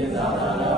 ဝ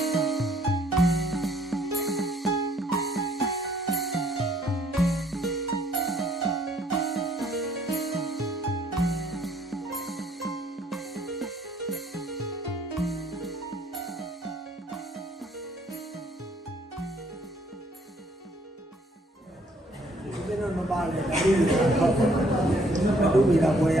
လူမိတာပွဲရ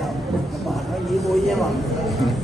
ပါတော့ရေပေါ်ရင်းပါ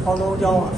ခေါလုံးကြောင်းပါ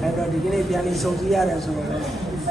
အဲ့တော့ဒီကနေ့ပြန်လေးစုံစည်းရတယ်ဆိုတော့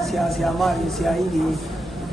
ဆရာဆရာမကြီးဆရာကြီးကြီး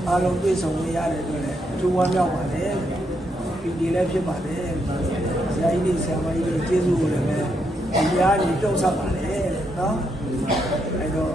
အားလုံးပြည့်စုံနေရတဲ့အတွက်လည်းအထူးဝမ်းမြောက်ပါတယ်ပြည်ပြည်လည်းဖြစ်ပါတယ်ဆရာကြီးကြီးဆရာမကြီးကြီးကျေးဇူးကိုလည်းပဲအများကြီးတုံ့ဆက်ပါတယ်နော်အဲ့တော့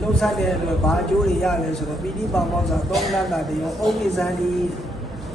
လှုပ်ဆက်တဲ့အတွက်ဘာအကျိုးတွေရလဲဆိုတော့ပီတိပါမောဇ္ဇသုံးလတာတရောဥပ္ပိဇန်ဒီ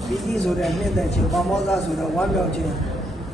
ပီတိဆိုတဲ့နှစ်သက်ခြင်းပါမောဇ္ဇဆိုတဲ့ဝမ်းမြောက်ခြင်း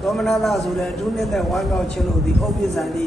သောမနာသဆိုတဲ့အထူးနှစ်သက်ဝမ်းမြောက်ခြင်းလို့ဒီဥပ္ပိဇန်ဒီ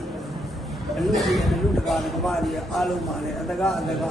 အလူကြီးအလူတကာဓမ္မကြီးအားလုံးပါလေအတကအတက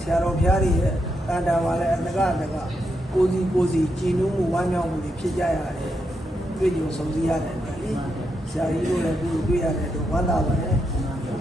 ဆရာတော်ဘုရားကြီးရဲ့တန်တာပါလေအတကအတကကိုစီကိုစီကြည်နူးမှုဝမ်းမြောက်မှုတွေဖြစ်ကြရတယ်တွေ့ကြုံဆုံးစည်းရတယ်လေဆရာကြီးတို့လည်းအခုတွေ့ရတဲ့တော့ဝမ်းသာပါတယ်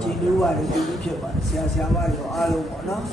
ကြည်လို့ပါတယ်ဒီလိုဖြစ်ပါတယ်ဆရာဆရာမတွေရောအားလုံးပေါ့နော်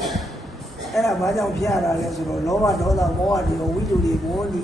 အဲ့ဒါဘာကြောင့်ဖြစ်ရတာလဲဆိုတော့လောဘဒေါသမောဟတွေရောဝိတုတွေဘောနီ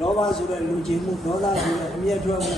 လောဘဆိုတဲ့လူချင်းမှုဒေါသဆိုတဲ့အမျက်ထွက်မှု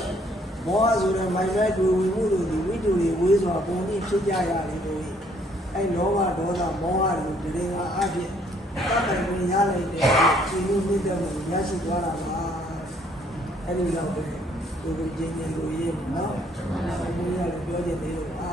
မောဟဆိုတဲ့မိုင်မဲတွေဝင်မှုတို့ဒီဝိတုတွေဝေးစွာပုံပြီးဖြစ်ကြရတယ်လို့အဲ့လောဘဒေါသမောဟတွေတရင်ကအဖြစ်တတ်တယ်ဝင်ရလိုက်တဲ့ကြည်လို့မြင့်တဲ့မှုရရှိသွားတာပါအဲ့ဒီတော့ ဒီလိုချင်းချင်းလိုရေးနော်ဘုရားလည်းပြောကြတယ်လို့အာ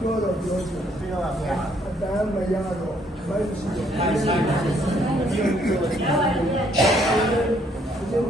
ပြောတော့ပြောချင်ပြောပါဗျာအတမ်းမရတော့ဘယ်ရှိတော့ဘယ်ရှိတော့ဒီ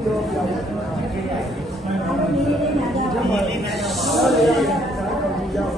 ပြောပြပါဒီမှာလေးနဲ့တော့ဒါလည်းဒါကကြောက်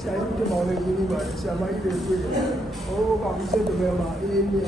ဆရာကြီးဒီမောင်လေးကြီးပါဆရာမကြီးတွေတွေ့တယ်ဟိုးကောင်စစ်တပည့်မှာအေးမြဲ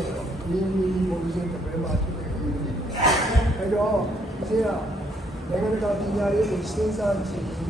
ရင်းနှီးပုံစံတပည့်မှာဖြစ်တယ်အဲတော့ဆရာ နိုင်ငံတကာပညာရေးကိုစဉ်းစားကြည့်ပြီး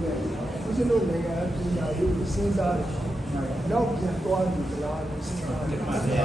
ဦးဇင်းတို့နိုင်ငံပညာရေးကိုစဉ်းစားတယ်နောက်ပြန်သွားပြီလားလို့စဉ်းစားတယ်ပါဗျာ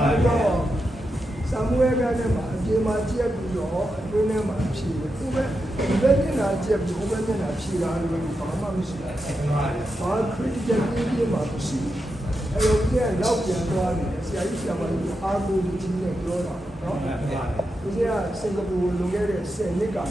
အဲတော့ဆာမွေးကလည်းမှာအပြင်မှာကြက်ပြီးတော့အတွင်းထဲမှာဖြေတယ်သူပဲဒီဘက်မျက်နှာကြက်ပြီးဟိုဘက်မျက်နှာဖြေတာလည်းဘာမှမရှိဘူးဘာ critical thinking မှာမရှိဘူးအဲတော့ဒီကနောက်ပြန်သွားတယ်ဆရာကြီးဆရာမကြီးအားကိုးပြီးဒီနေ့ပြောတာနော်ဒီကစင်ကာပူလုံခဲ့တဲ့10နှစ်ကတော့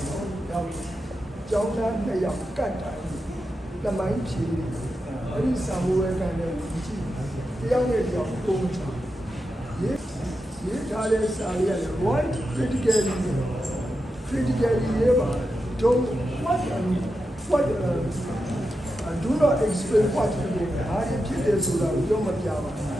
ရောက်ကျောင်းသားနှစ်ယောက်ကတ်တာတမိုင်းဖြေတယ်အဲ့ဒီဆာမွေးကန်တဲ့ဝင်ကြည့်တယောက်နဲ့တယောက်ပုံချရေးရေးထားတဲ့စာရီက right critically critically ရေးပါ don't what um, what uh, uh, do not explain what you do ဟာရဖြစ်တယ်ဆိုတာကိုပြောမပြပါဘူး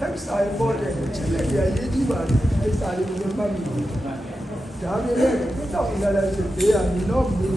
text are important ချက်လက်ရရေးကြည့်ပါလေအဲ့စာလေးကိုမှတ်မိပါ ဒါပေမဲ့တော့ analysis တွေကနေတော့မင်း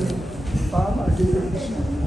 ဘာမှအသေးသေးမရှိဘူး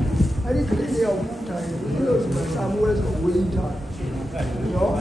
အဲ့ဒီကလေးတွေရောက်တိုင်းဒီလိုဆိုစာမွေးဆိုဝေးထားနော်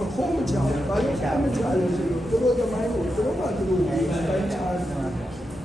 အခုမချအောင်ဘာလို့အခုမချလဲဆိုတော့သူတို့သမိုင်းကိုသူတို့ကသူတို့ဝေးပိုင်းချာ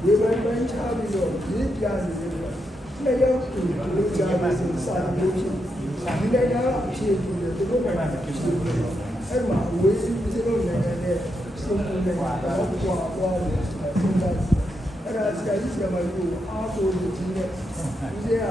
ဝေးပိုင်းချာပြီးတော့ရေးပြနေတယ်နှစ်ယောက်သူတို့ကြားပြီးစာလို့ရှိဒီနိုင်ငံကအဖြစ်ဖြစ်တယ်သူတို့နိုင်ငံကဖြစ်ဖြစ်အဲ့မှာဝေးပြီးသူတို့နိုင်ငံနဲ့ စုံနေတာတော့ကွာကွာလို့စဉ်းစားအဲ့ဒါဆရာကြီးဆရာမကြီးကိုအားကိုးလို့ဒီနဲ့ဒီက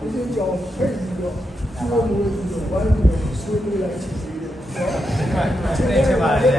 ဒီကြောင့်ဖိတ်ပြီးတော့သူ့မွေးပြီးတော့ဝိုင်းပြီးတော့ဆွေးနွေးလိုက်ချင်သေးတယ်။ချက်ပါလေ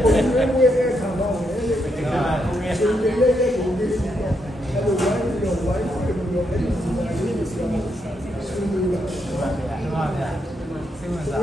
။ပုံစံမျိုးရဲ့ခံတော့လေ။ဒီကပုံစံရှင်တွေရဲ့ကိုဒီအဲ့လိုဝိုင်းပြီးတော့ဝိုင်းပြီးတော့အဲ့ဒီစီမံရေးကိုဆွေးနွေးလိုက်။ဟုတ်ပါဗျာ။ဟုတ်ပါဗျာ။စိတ်ဝင်စား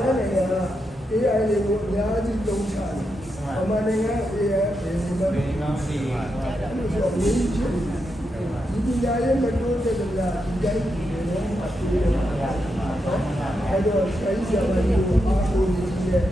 ပါ။ AI လေးကိုအများကြီးသုံးချတယ်။အ မှန်တကယ် AI ဘယ်လိုလဲ။ကောင်းစီပါအဲ့လိုဆိုရင်းဖြစ်နေတယ်ဒီပညာရေးမတိုးတဲ့ကြဒီတိုင်းဒီလိုအဖြစ်ရတာနော်အဲ့တော့ဆရာကြီးဆရာမကြီးကိုအားကိုးနေကြတယ်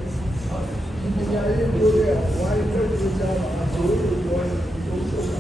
ဒီပညာရေးတိုးတဲ့ဝိုင်းလို့ကြကြပါအကျိုးလို့ပြောရင်ဒီလိုဆိုတာ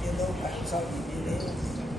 ဒီလိုကဆောက်ပြီးပြီလေ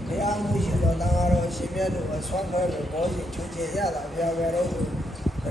ဘုရားမှုရှိတော်တန်ဃာတော်ရှင်မြတ်တို့အဆွမ်းခွဲလို့ဘောရှိချွေချေရတာဘုရားဘယ်တော့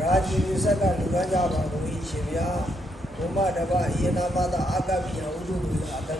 ရာဇီယူဆက်ကလူကကြပါလို့ရှင်ဘုရားဘုမတပယေနာမတာအာကပိယဥဒ္ဓလူအတ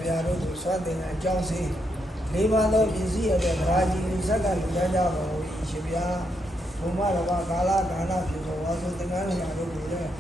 ဗျာတို့ကိုဆွမ်းသင်အကြောင်းစီလေးပါးသောပစ္စည်းရဲ့ရာဇီယူဆက်ကလူကကြပါလို့ရှင်ဘုရားဘုမတပကာလကာလဖြစ်သောဝါစုသင်္ကန်းရာတို့ကိုလည်း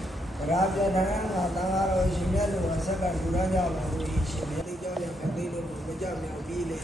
ရာဇဒနာကတန်ဃာတော်ရှင်မြတ်တို့အဆက်ကလူကကြပါလို့ရှင်ဘုရားတိကြောင့်လည်းခသိလို့မကြမြောက်ပြီးလေ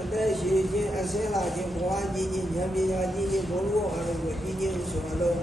အသက်ရှိခြင်းအစင်းလာခြင်းဘဝကြီးခြင်းဉာဏ်ပညာကြီးခြင်းဘုံဘုံအားလုံးကိုကြီးခြင်းဆိုတော့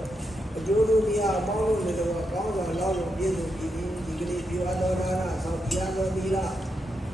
အကျိုးတို့များအပေါင်းလို့လည်းတော့ကောင်းစွာလောက်လို့ပြည့်စုံပြီးဒီကလေးပြောတော်ဒါနဆောင်းတရားတော်သီလ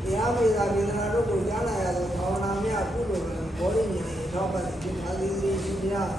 တရားမေသာမေသာတို့ကိုကြားနာရသောဘာဝနာများကုသိုလ်ဘောရင်းဉာဏ်ထောက်ပံ့ခြင်းအားလုံးရှင်များ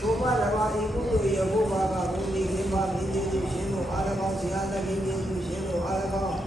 ဘုရားဓမ္မဤကုသိုလ်ရဘုရားကဘုရားခင်ပါမြင့်ခြင်းရှင်တို့အားလုံးဆရာသခင်ရှင်တို့အားလုံး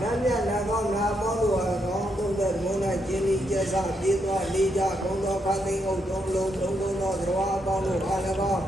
နတ်မြတ်နာကောင်းနာပေါင်းတို့အားကောင်းသုံးသက်မုန်းတဲ့ကျင်းဤကျက်စပြေးသွားလေးကြကုန်းတော်ခသိန်းအောင်သုံးလုံးသုံးလုံးသောသရဝအပေါင်းတို့အားလည်းကောင်း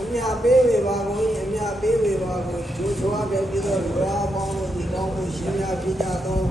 အမြပေးဝေပါကုန်၏အမြပေးဝေပါကုန်ဂျိုးချွားခဲ့ပြီးသောသရဝအပေါင်းတို့ဒီကောင်းကိုရှင်များဖြစ်ကြသော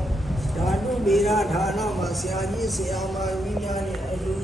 ဓာတုမေရဌာနမှာဆရာကြီးဆရာမကြီးများနှင့်အလူ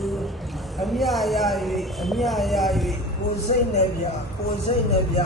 အမြရ၍အမြရ၍ကိုယ်စိတ်နဲ့ပြကိုယ်စိတ်နဲ့ပြ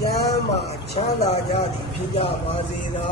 ကျမ်းမှာချမ်းသာကြသည်ဖြစ်ကြပါစေသာ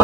ဘ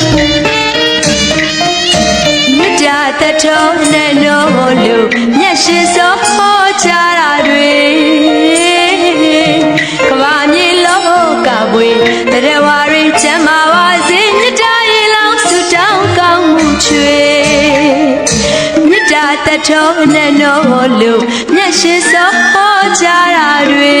ထောနဲ့နှိုးလို့မျက်ရှိစောဟောကြတာတွေ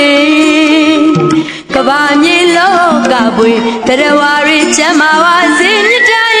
ကဘာမြေလောကပွေတရဝရီချမ်းမာဝစီမြတ်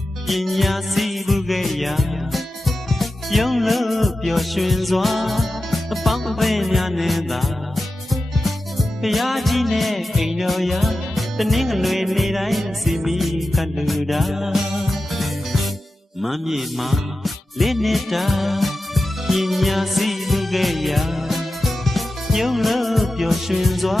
ယုံလို့ပျော်ရွှင်စွာ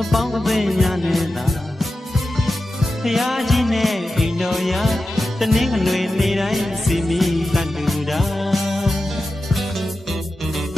အပေါင်းအပဲများနဲ့သာဖရာကြီးနဲ့အိမ်တော်ရာတနင်္ဂနွေနေ့တိုင်းစီမီကန်တူတာ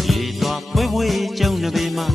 ရေတော်ဖွေးဖွေးကျုံနေပေမှာ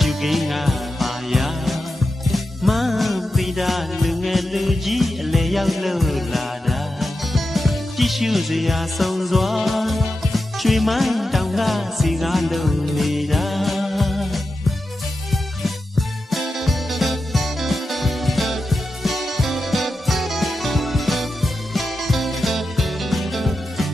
ကျူကင်းကပါယာမန်းပိတာလူငယ်လူကြီးအလေရောက်လို့လာတာကြည့်ရှုစရာဆုံးစွာချွေမိုင်းတောင်ကစီကားလုံးနေတာလ